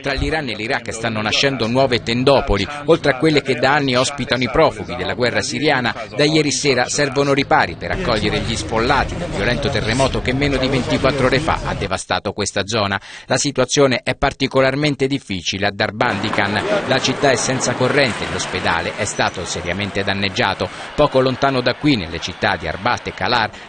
Tra l'Iran e l'Iraq stanno nascendo nuove tendopoli, oltre a quelle che da anni ospitano i profughi della guerra siriana, da ieri sera servono ripari per accogliere gli sfollati dal violento terremoto che meno di 24 ore fa ha devastato questa zona. La situazione è particolarmente difficile a Darbandikan, la città è senza corrente l'ospedale è stato seriamente danneggiato. Poco lontano da qui, nelle città di Arbat e Kalar,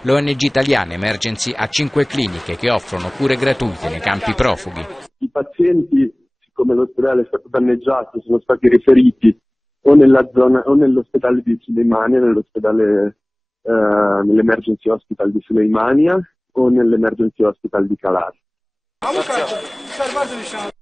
l'ONG italiana Emergency ha cinque cliniche che offrono cure gratuite nei campi profughi i pazienti, siccome l'ospedale è stato danneggiato, sono stati riferiti o, zona, o nell'ospedale di Suleimania, nell'ospedale, eh, nell'emergency hospital di Suleimania o nell'emergency hospital di Calar.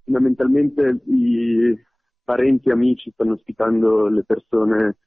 Fondamentalmente i parenti e amici stanno ospitando le persone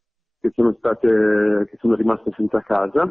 che sono, state, che sono rimaste senza casa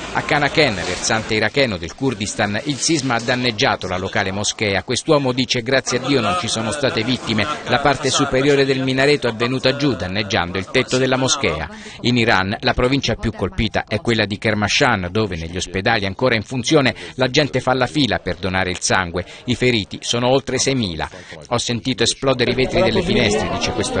a Kanaken, versante iracheno del Kurdistan, il sisma ha danneggiato la locale moschea. Quest'uomo dice grazie a Dio non ci sono state vittime, la parte superiore del minareto è venuta giù danneggiando il tetto della moschea. In Iran la provincia più colpita è quella di Kermashan, dove negli ospedali ancora in funzione la gente fa la fila per donare il sangue. I feriti sono oltre 6.000. Ho sentito esplodere i vetri delle finestre, dice questo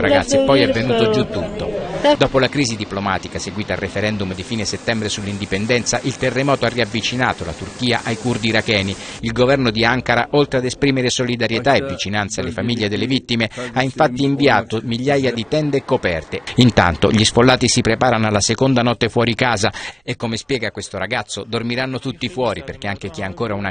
ragazzo, e poi è venuto giù tutto. Dopo la crisi diplomatica seguita al referendum di fine settembre sull'indipendenza, il terremoto ha riavvicinato la Turchia ai curdi iracheni. Il governo di Ankara, oltre ad esprimere solidarietà e vicinanza alle famiglie delle vittime, ha infatti inviato migliaia di tende coperte. Intanto gli sfollati si preparano alla seconda notte fuori casa e, come spiega questo ragazzo, dormiranno tutti fuori perché anche chi ha ancora una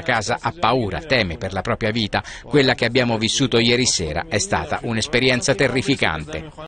casa ha paura, teme per la propria vita. Quella che abbiamo vissuto ieri sera è stata un'esperienza terrificante.